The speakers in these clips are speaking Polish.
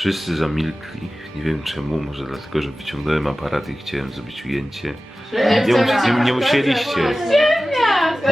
Wszyscy zamilkli. Nie wiem czemu, może dlatego, że wyciągnąłem aparat i chciałem zrobić ujęcie. Nie, mus- nie, nie musieliście.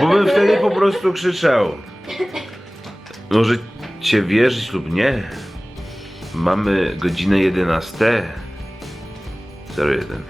Bo bym wtedy po prostu krzyczał. Możecie wierzyć lub nie. Mamy godzinę 11. 01.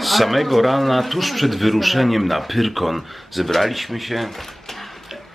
Z samego rana, tuż przed wyruszeniem na Pyrkon, zebraliśmy się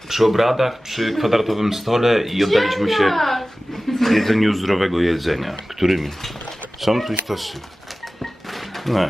przy obradach, przy kwadratowym stole i oddaliśmy się jedzeniu zdrowego jedzenia. Którymi? Są tu stosy. Nie.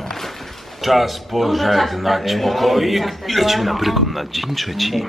Czas pożegnać pokoik i lecimy na Pyrkon na dzień trzeci.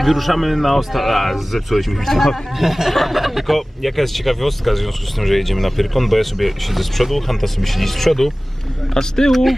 I wyruszamy na ostatni... A, zepsułeś mi to. Tylko jaka jest ciekawostka w związku z tym, że jedziemy na Pyrkon, bo ja sobie siedzę z przodu, Hanta sobie siedzi z przodu, a z tyłu...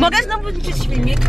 Mogę znowu liczyć filmik?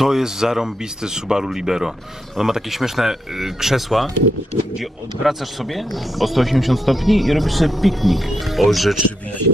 To jest zarąbisty Subaru Libero. On ma takie śmieszne y, krzesła, gdzie odwracasz sobie o 180 stopni i robisz sobie piknik. O, rzeczywiście.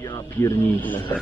Ja pierniczę.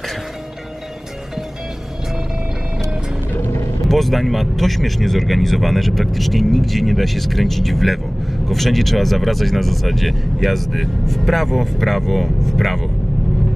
Poznań ma to śmiesznie zorganizowane, że praktycznie nigdzie nie da się skręcić w lewo. Tylko wszędzie trzeba zawracać na zasadzie jazdy w prawo, w prawo, w prawo.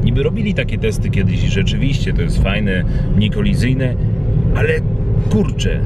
Niby robili takie testy kiedyś i rzeczywiście to jest fajne, mniej kolizyjne, ale kurczę.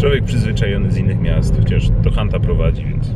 Człowiek przyzwyczajony z innych miast, chociaż to Hanta prowadzi, więc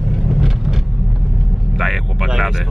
daje chłopak radę.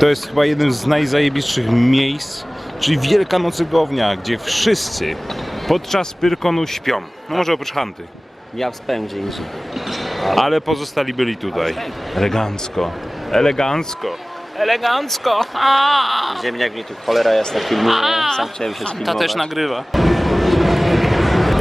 To jest chyba jeden z najzajebistszych miejsc, czyli Wielka Nocygownia, gdzie wszyscy podczas Pyrkonu śpią. No może oprócz Hanty. Ja w spędzie indziej. Ale pozostali byli tutaj. Elegancko. Elegancko. Elegancko. Ziemniak mnie tu cholera jasna filmuje, sam chciałem się sfilmować. nagrywa.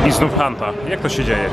I znów Hanta. Jak to się dzieje?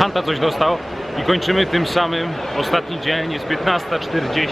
Hanta coś dostał i kończymy tym samym ostatni dzień, jest 15.40.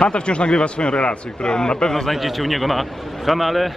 Hanta wciąż nagrywa swoją relację, którą na pewno znajdziecie u niego na kanale.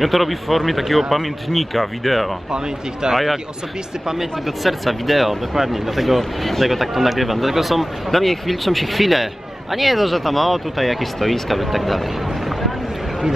I on to robi w formie takiego pamiętnika wideo. Pamiętnik, tak, A jak- taki osobisty pamiętnik od serca, wideo, dokładnie, dlatego, dlatego tak to nagrywam. Dlatego są, dla mnie liczą się chwile, a nie to, że tam, o tutaj jakieś stoiska i tak dalej.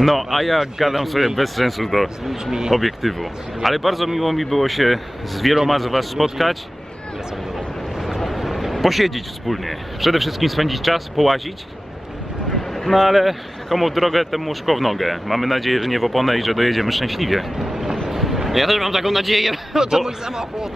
No, a ja gadam sobie bez sensu do ludźmi obiektywu. Ale bardzo miło mi było się z wieloma z Was spotkać, wracam do domu. Posiedzieć wspólnie. Przede wszystkim spędzić czas, połazić. No ale komu w drogę, temu łóżko w nogę. Mamy nadzieję, że nie w oponę i że dojedziemy szczęśliwie. Ja też mam taką nadzieję, bo to mój samochód.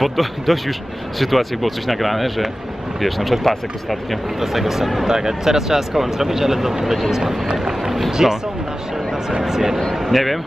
Bo do, dość już sytuacji było coś nagrane, że wiesz, na przykład pasek ostatnio. Tego stanu, tak, a teraz trzeba z kołem zrobić, ale to będzie spoko. Gdzie No. są nasze transakcje? Nie wiem.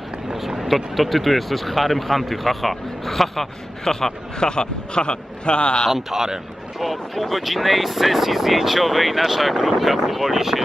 To, to tytuł jest, to jest Harem Hanty, haha. Haha, haha, haha, haha, haha. Antarem. Po półgodzinnej sesji zdjęciowej nasza grupka powoli się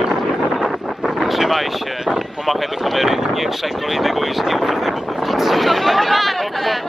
Trzymaj się, pomachaj do kamery, nie krzaj kolejnego nic. To było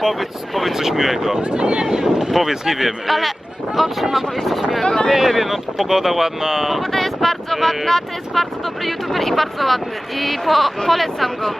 Po, powiedz, powiedz coś miłego. Powiedz, nie wiem. e, Ale o czym mam powiedzieć coś miłego? Nie wiem, no pogoda ładna. Pogoda jest bardzo ładna, to jest bardzo dobry youtuber i bardzo ładny. I po, polecam go.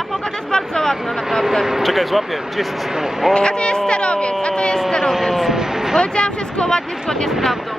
A pogoda jest bardzo ładna naprawdę. Czekaj, złapię. Gdzie jest o, A to jest sterowiec, a to jest sterowiec. Powiedziałam wszystko ładnie, zgodnie z prawdą.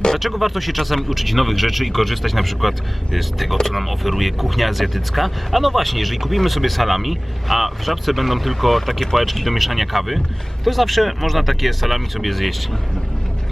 Dlaczego warto się czasem uczyć nowych rzeczy i korzystać na przykład y, z tego, co nam oferuje kuchnia azjatycka? A no właśnie, jeżeli kupimy sobie salami, a w żabce będą tylko takie pałeczki do mieszania kawy, to zawsze można takie salami sobie zjeść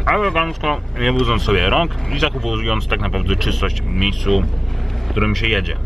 elegancko, nie budząc sobie rąk i zachowując tak naprawdę czystość w miejscu, w którym się jedzie.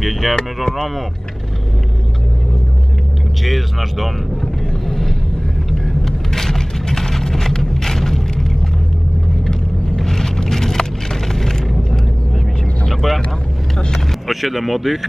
Jedziemy do domu. Gdzie jest nasz dom? Dziękuję. Osiedle młodych.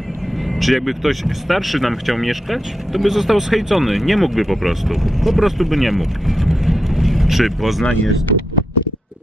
Czy jakby ktoś starszy nam chciał mieszkać, to by został schejcony. Nie mógłby po prostu. Po prostu by nie mógł. Czy Poznań jest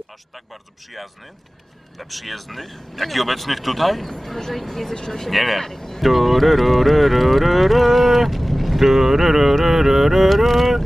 aż tak bardzo przyjazny dla przyjezdnych, jak i obecnych tutaj? Może jest jeszcze Nie wiem. Turururururu, turururururu.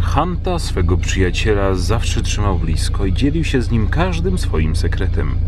Hanta swego przyjaciela zawsze trzymał blisko i dzielił się z nim każdym swoim sekretem.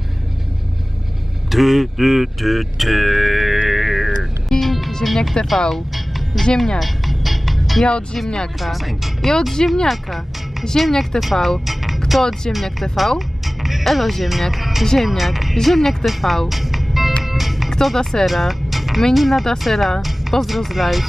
Ty, ty, ty, ty. Ziemniak TV. Ziemniak. Ja od ziemniaka. Ja od ziemniaka. Ziemniak TV. Kto od ziemniak TV? Elo ziemniak. Ziemniak. Ziemniak TV. Kto da sera? Menina da sera. Pozdro z live.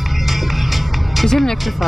Ziemniak TV.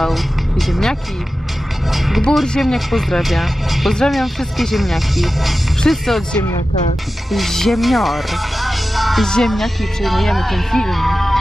Ziemniaki. Gbur ziemniak pozdrawia. Pozdrawiam wszystkie ziemniaki. Wszyscy od ziemniaka. Ziemnior. Ziemniaki przejmujemy ten film.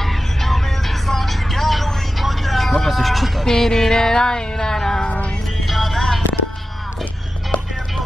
Można coś czytać.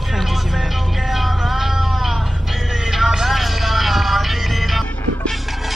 Wszędzie ziemniaki.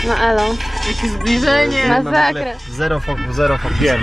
No elo. Jakie zbliżenie. Masakra. Zero foku, zero foku. Wiem.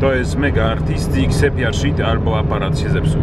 To jest mega artistic, sepia shit albo aparat się zepsuł.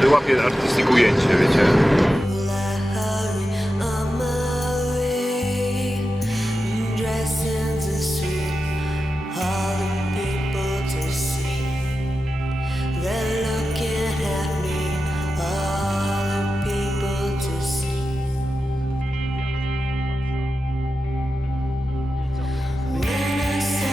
Czy artistic ujęcie, wiecie?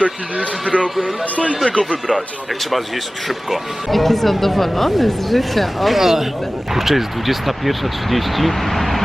Taki niezły rower, co innego wybrać, jak trzeba zjeść szybko. Jaki zadowolony z życia. O kurde. Kurczę, jest 21.30.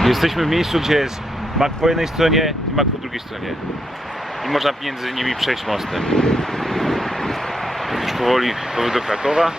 Jesteśmy w miejscu, gdzie jest Mac po jednej stronie i Mac po drugiej stronie. I można między nimi przejść mostem. Już powoli powrót do Krakowa.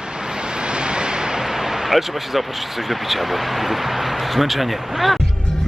Ale trzeba się zaopatrzyć w coś do picia, bo zmęczenie.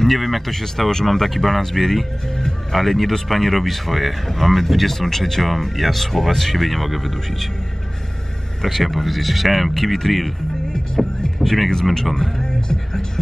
Nie wiem jak to się stało, że mam taki balans bieli, ale niedospanie robi swoje. Mamy 23, ja słowa z siebie nie mogę wydusić. Tak chciałem powiedzieć. Chciałem keep it real. Ziemiek jest zmęczony.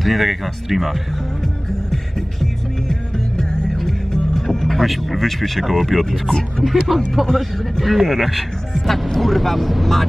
To nie tak jak na streamach. Wyśp, wyśpię się koło Piotrku. O Boże. Tak kurwa mać.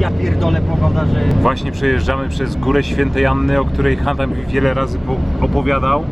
Ja pierdolę pogoda, że... Właśnie przejeżdżamy przez Górę Świętej Anny, o której Han mi wiele razy po- opowiadał.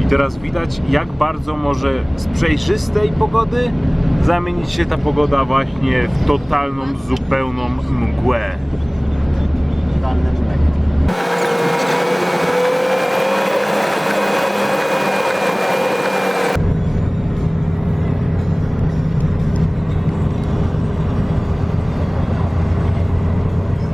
I teraz widać, jak bardzo może z przejrzystej pogody zamienić się ta pogoda właśnie w totalną, zupełną mgłę. Totalne mleko.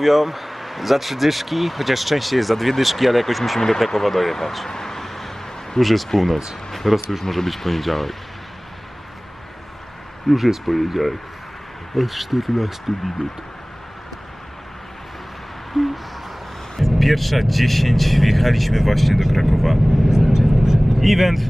Mówią, za trzy dyszki, chociaż częściej jest za dwie dyszki, ale jakoś musimy do Krakowa dojechać. Już jest północ, teraz to już może być poniedziałek. Już jest poniedziałek. Od 14 minut. Pierwsza 10 wjechaliśmy właśnie do Krakowa. Event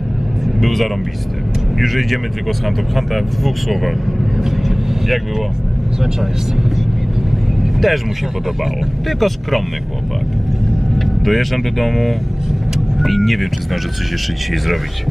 był zarąbisty. Już idziemy tylko z Hantą. Hanta w dwóch słowach. Jak było? Zmęczony jestem. Też mu się podobało. Tylko skromny chłopak. Dojeżdżam do domu i nie wiem, czy zdążę coś jeszcze dzisiaj zrobić.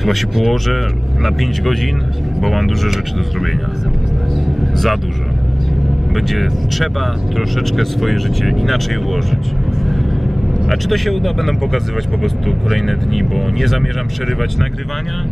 Chyba się położę na 5 godzin, bo mam dużo rzeczy do zrobienia. Za dużo. Będzie trzeba troszeczkę swoje życie inaczej ułożyć. A czy to się uda, będę pokazywać po prostu kolejne dni, bo nie zamierzam przerywać nagrywania.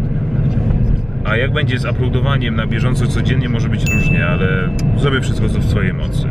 A jak będzie z uploadowaniem na bieżąco codziennie może być różnie, ale zrobię wszystko co w swojej mocy.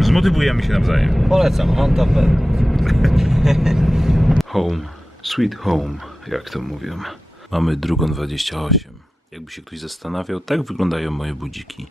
Zmotywujemy się nawzajem. Polecam, Honda P. Home, sweet home, jak to mówią. Mamy drugą 28. Jakby się ktoś zastanawiał, tak wyglądają moje budziki,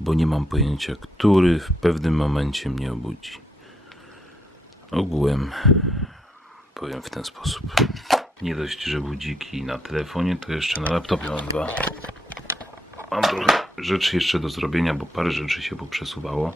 bo nie mam pojęcia, który w pewnym momencie mnie obudzi. Ogółem powiem w ten sposób. Nie dość, że budziki na telefonie, to jeszcze na laptopie mam dwa. Mam trochę rzeczy jeszcze do zrobienia, bo parę rzeczy się poprzesuwało.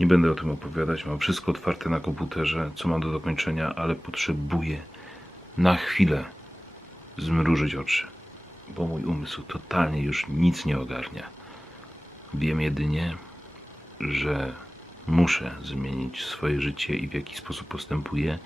Nie będę o tym opowiadać. Mam wszystko otwarte na komputerze, co mam do dokończenia, ale potrzebuję na chwilę zmrużyć oczy, bo mój umysł totalnie już nic nie ogarnia. Wiem jedynie, że muszę zmienić swoje życie i w jaki sposób postępuję.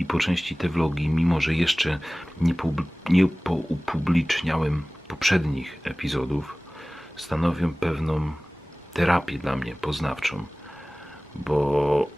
I po części te vlogi, mimo że jeszcze nie, nie poupubliczniałem poprzednich epizodów, stanowią pewną terapię dla mnie poznawczą, bo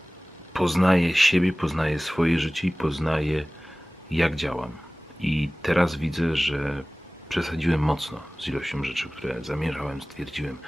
poznaję siebie, poznaję swoje życie i poznaję jak działam. I teraz widzę, że przesadziłem mocno z ilością rzeczy, które zamierzałem, stwierdziłem,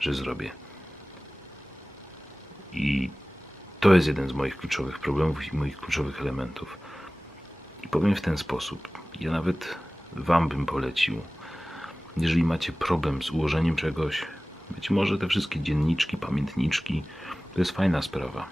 że zrobię. I to jest jeden z moich kluczowych problemów i moich kluczowych elementów. I powiem w ten sposób. Ja nawet Wam bym polecił, jeżeli macie problem z ułożeniem czegoś, być może te wszystkie dzienniczki, pamiętniczki, to jest fajna sprawa.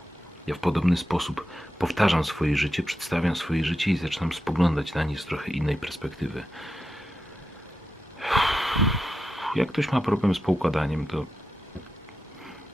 Ja w podobny sposób powtarzam swoje życie, przedstawiam swoje życie i zaczynam spoglądać na nie z trochę innej perspektywy. Jak ktoś ma problem z poukładaniem, to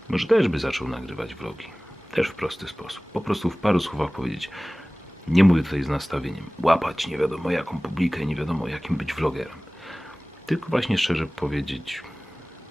może też by zaczął nagrywać vlogi. Też w prosty sposób. Po prostu w paru słowach powiedzieć. Nie mówię tutaj z nastawieniem łapać nie wiadomo jaką publikę, nie wiadomo jakim być vlogerem. Tylko właśnie szczerze powiedzieć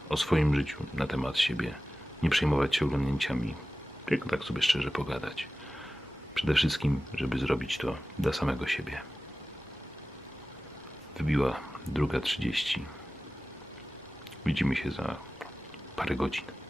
o swoim życiu na temat siebie. Nie przejmować się oglądnięciami. Tylko tak sobie szczerze pogadać. Przede wszystkim, żeby zrobić to dla samego siebie. Wybiła druga trzydzieści. Widzimy się za parę godzin.